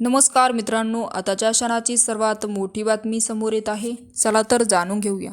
नमस्कार मित्रांनो आताच्या क्षणाची सर्वात मोठी बातमी समोर येत आहे. चला तर जाणून घेऊया.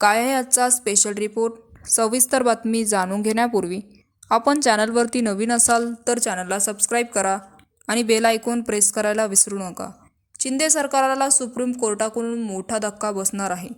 काय आहे आजचा स्पेशल रिपोर्ट सविस्तर बातमी जाणून घेण्यापूर्वी आपण चॅनलवरती नवीन असाल तर चॅनलला सबस्क्राईब करा आणि बेल आयकॉन प्रेस करायला विसरू नका. शिंदे सरकारला सुप्रीम कोर्टाकडून मोठा धक्का बसणार आहे.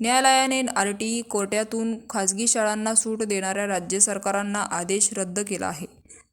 न्यायालयाने आर टी ई कोर्टातून खाजगी शाळांना सूट देणाऱ्या राज्य सरकारांना आदेश रद्द केला आहे.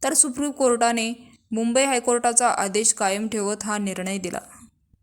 तर सुप्रीम कोर्टाने मुंबई हायकोर्टाचा आदेश कायम ठेवत हा निर्णय दिला.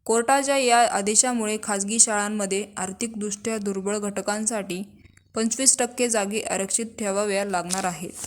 कोर्टाच्या या आदेशामुळे खाजगी शाळांमध्ये आर्थिकदृष्ट्या दुर्बळ घटकांसाठी पंचवीस टक्के जागी आरक्षित ठेवाव्या लागणार आहेत.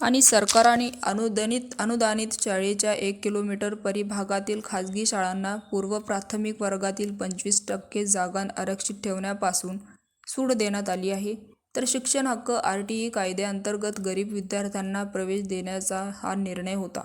आणि सरकारने अनुदानित अनुदानित शाळेच्या एक किलोमीटर परिभागातील खाजगी शाळांना पूर्व प्राथमिक वर्गातील पंचवीस टक्के जागा आरक्षित ठेवण्यापासून सूट देण्यात आली आहे. तर शिक्षण हक्क आर टी ई कायद्याअंतर्गत गरीब विद्यार्थ्यांना प्रवेश देण्याचा हा निर्णय होता.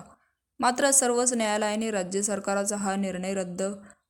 मात्र सर्वच न्यायालयाने राज्य सरकारचा हा निर्णय रद्द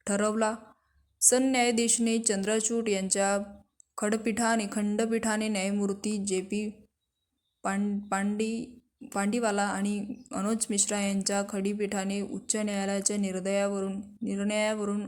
ठरवला. सरन्यायाधीशने चंद्रचूड यांच्या खडपीठाने खंडपीठाने न्यायमूर्ती जे पी पां पांडी पांडीवाला आणि मनोज मिश्रा यांच्या खडीपीठाने उच्च न्यायालयाच्या निर्दयावरून निर्णयावरून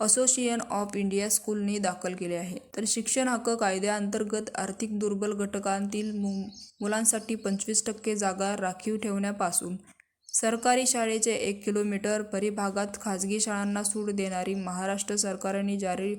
असोसिएशन ऑफ इंडिया स्कूलने दाखल केले आहे. तर शिक्षण हक्क कायद्याअंतर्गत आर्थिक दुर्बल घटकांतील मु मुलांसाठी पंचवीस टक्के जागा राखीव ठेवण्यापासून सरकारी शाळेचे एक किलोमीटर परिभागात खाजगी शाळांना सूट देणारी महाराष्ट्र सरकारने जारी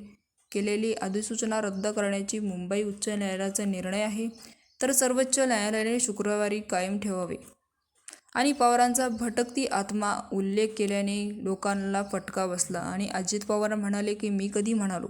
केलेली अधिसूचना रद्द करण्याची मुंबई उच्च न्यायालयाचा निर्णय आहे तर सर्वोच्च न्यायालयाने शुक्रवारी कायम ठेवावे. आणि पवारांचा भटकती आत्मा उल्लेख केल्याने लोकांना फटका बसला आणि अजित पवार म्हणाले की मी कधी म्हणालो?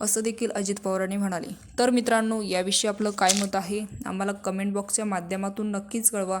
असं देखील अजित पवारांनी म्हणाले. तर मित्रांनो याविषयी आपलं काय मत आहे? आम्हाला कमेंट बॉक्सच्या माध्यमातून नक्कीच कळवा.